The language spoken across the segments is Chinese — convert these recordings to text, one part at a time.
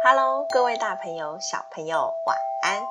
Hello，各位大朋友、小朋友，晚安！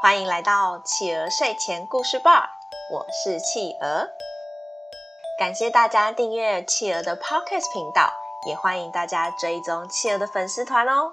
欢迎来到企鹅睡前故事吧，我是企鹅。感谢大家订阅企鹅的 Podcast 频道，也欢迎大家追踪企鹅的粉丝团哦。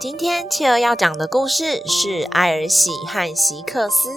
今天企鹅要讲的故事是艾尔喜和席克斯。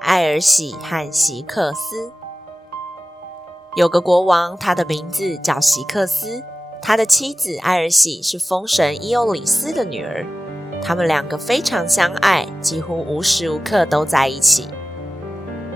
艾尔喜和席克斯。有个国王，他的名字叫席克斯，他的妻子艾尔喜是风神伊欧里斯的女儿，他们两个非常相爱，几乎无时无刻都在一起。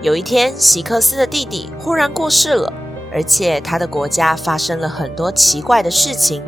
有一天，席克斯的弟弟忽然过世了，而且他的国家发生了很多奇怪的事情。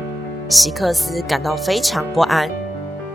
席克斯感到非常不安。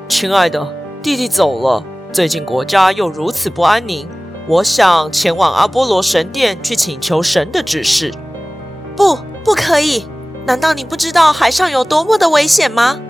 亲爱的，弟弟走了，最近国家又如此不安宁，我想前往阿波罗神殿去请求神的指示。不，不可以！难道你不知道海上有多么的危险吗？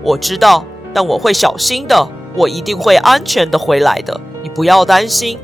我知道，但我会小心的，我一定会安全的回来的，你不要担心。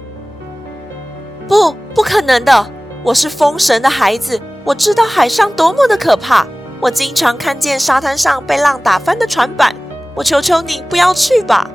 不，不可能的！我是风神的孩子，我知道海上多么的可怕。我经常看见沙滩上被浪打翻的船板，我求求你不要去吧！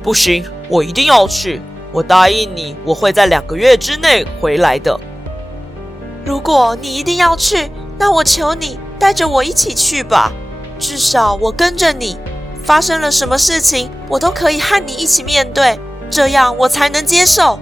不行，我一定要去。我答应你，我会在两个月之内回来的。如果你一定要去，那我求你带着我一起去吧。至少我跟着你，发生了什么事情，我都可以和你一起面对，这样我才能接受。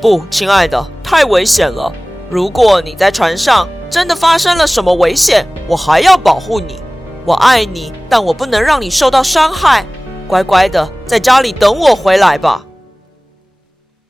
不，亲爱的，太危险了。如果你在船上，真的发生了什么危险，我还要保护你。我爱你，但我不能让你受到伤害。乖乖的在家里等我回来吧。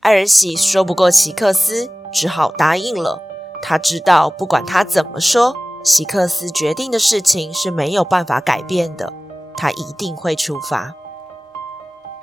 艾尔喜说不过奇克斯，只好答应了。他知道，不管他怎么说，席克斯决定的事情是没有办法改变的。他一定会出发。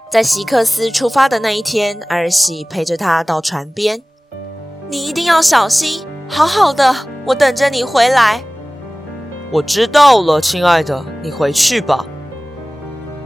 在席克斯出发的那一天，艾尔喜陪着他到船边。你一定要小心，好好的。我等着你回来。我知道了，亲爱的，你回去吧。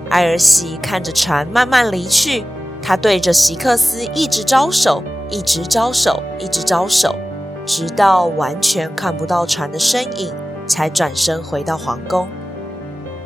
艾尔喜看着船慢慢离去，他对着席克斯一直招手，一直招手，一直招手，直到完全看不到船的身影，才转身回到皇宫。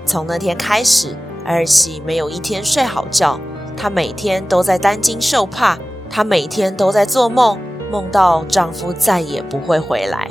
从那天开始，艾尔喜没有一天睡好觉，她每天都在担惊受怕，她每天都在做梦，梦到丈夫再也不会回来。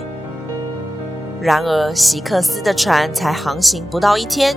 然而，席克斯的船才航行不到一天，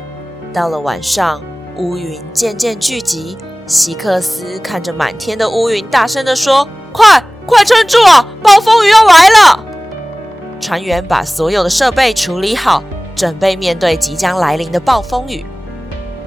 到了晚上，乌云渐渐聚集。席克斯看着满天的乌云，大声地说：“快，快撑住啊！暴风雨要来了！”船员把所有的设备处理好，准备面对即将来临的暴风雨。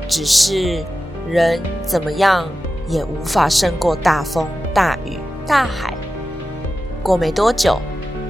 只是，人怎么样也无法胜过大风、大雨、大海。过没多久，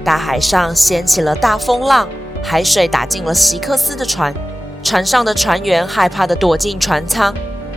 大海上掀起了大风浪。海水打进了席克斯的船，船上的船员害怕的躲进船舱，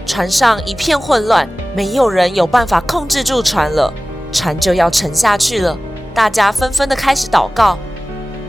船上一片混乱，没有人有办法控制住船了，船就要沉下去了。大家纷纷的开始祷告：“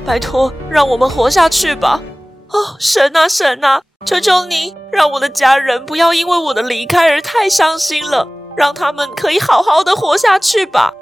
拜托，让我们活下去吧！哦，神啊，神啊，求求你，让我的家人不要因为我的离开而太伤心了，让他们可以好好的活下去吧。”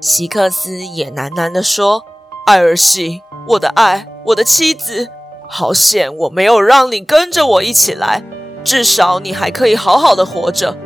席克斯也喃喃地说：“艾尔西。”我的爱，我的妻子，好险我没有让你跟着我一起来，至少你还可以好好的活着。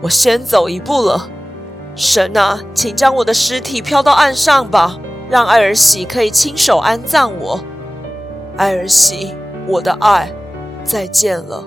我先走一步了，神啊，请将我的尸体飘到岸上吧，让艾尔喜可以亲手安葬我。艾尔喜，我的爱，再见了。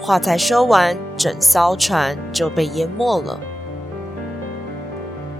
话才说完，整艘船就被淹没了。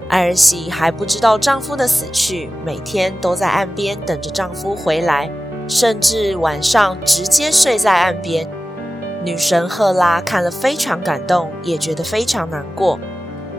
艾尔喜还不知道丈夫的死去，每天都在岸边等着丈夫回来，甚至晚上直接睡在岸边。女神赫拉看了非常感动，也觉得非常难过，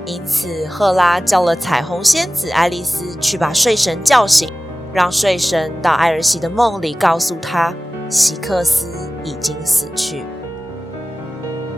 因此赫拉叫了彩虹仙子爱丽丝去把睡神叫醒，让睡神到艾尔西的梦里告诉她，席克斯已经死去。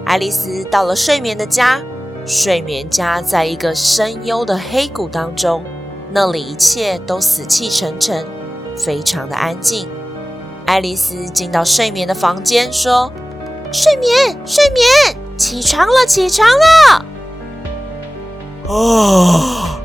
爱丽丝到了睡眠的家。睡眠家在一个深幽的黑谷当中，那里一切都死气沉沉，非常的安静。爱丽丝进到睡眠的房间，说：“睡眠，睡眠，起床了，起床了！”啊，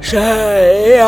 谁呀？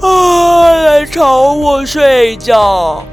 啊！来吵我睡觉。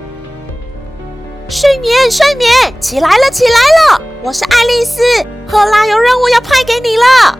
睡眠，睡眠，起来了，起来了！我是爱丽丝，赫拉有任务要派给你了。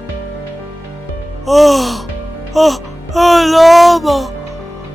啊啊，赫拉吗？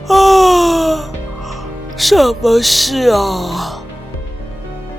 啊，什么事啊？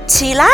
起来，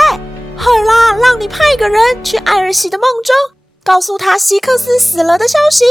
赫拉，让你派个人去艾尔西的梦中，告诉他希克斯死了的消息，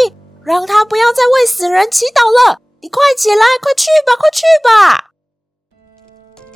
让他不要再为死人祈祷了。你快起来，快去吧，快去吧！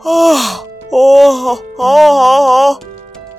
啊，哦，好，好，好，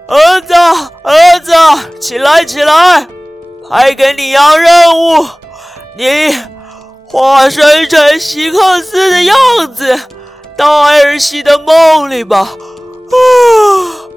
儿子，儿子，起来，起来，派给你要任务，你。化身成希克斯的样子，到艾尔西的梦里吧。啊！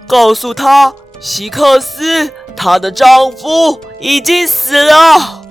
告诉他，希克斯，她的丈夫已经死了。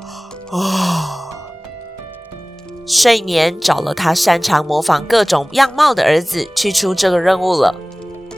啊！睡眠找了他擅长模仿各种样貌的儿子去出这个任务了。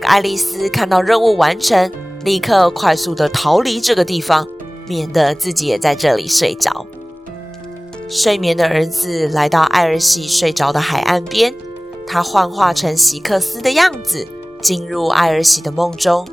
爱丽丝看到任务完成，立刻快速的逃离这个地方，免得自己也在这里睡着。睡眠的儿子来到艾尔喜睡着的海岸边，他幻化成希克斯的样子，进入艾尔喜的梦中。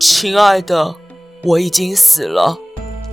亲爱的，我已经死了，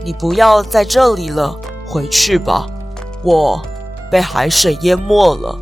你不要在这里了，回去吧。我被海水淹没了。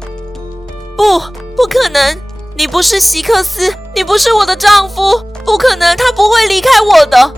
不，不可能！你不是希克斯，你不是我的丈夫，不可能，他不会离开我的。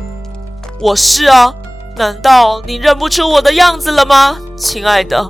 我是啊。难道你认不出我的样子了吗，亲爱的？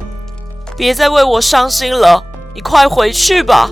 别再为我伤心了，你快回去吧。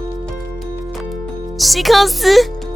希克斯，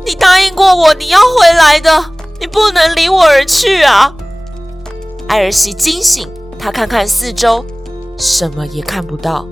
你答应过我你要回来的，你不能离我而去啊！艾尔西惊醒，他看看四周，什么也看不到。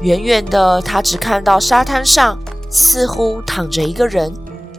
远远的，他只看到沙滩上似乎躺着一个人，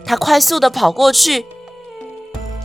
他快速地跑过去。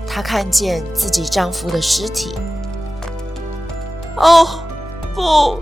她看见自己丈夫的尸体。哦，不，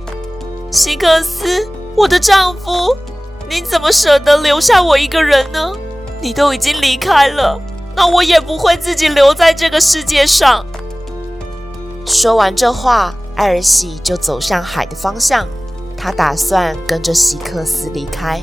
希克斯，我的丈夫，你怎么舍得留下我一个人呢？你都已经离开了，那我也不会自己留在这个世界上。说完这话，艾尔喜就走向海的方向，他打算跟着希克斯离开。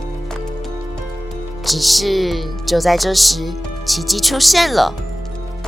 只是就在这时，奇迹出现了。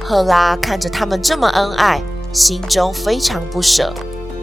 赫拉看着他们这么恩爱，心中非常不舍，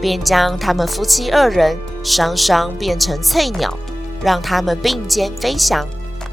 便将他们夫妻二人双双变成翠鸟，让他们并肩飞翔，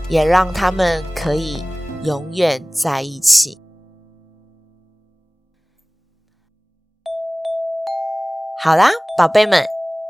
也让他们可以永远在一起。好啦，宝贝们，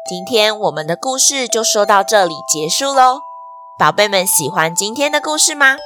今天我们的故事就说到这里结束喽。宝贝们喜欢今天的故事吗？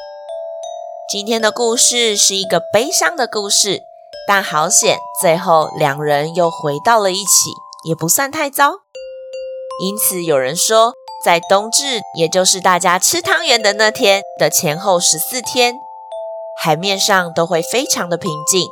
今天的故事是一个悲伤的故事，但好险，最后两人又回到了一起，也不算太糟。因此，有人说，在冬至，也就是大家吃汤圆的那天的前后十四天，海面上都会非常的平静，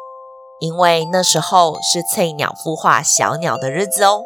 因为那时候是翠鸟孵化小鸟的日子哦。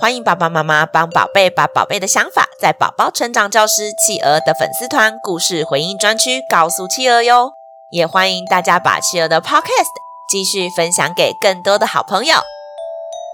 欢迎爸爸妈妈帮宝贝把宝贝的想法，在宝宝成长教师企鹅的粉丝团故事回应专区告诉企鹅哟。也欢迎大家把企鹅的 Podcast 继续分享给更多的好朋友。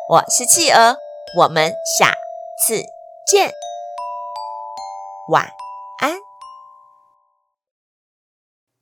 我是企鹅，我们下次见，晚安。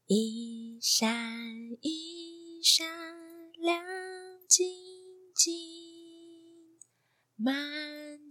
一闪一闪亮晶晶。满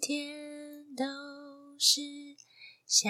天都是小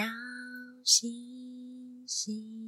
星星。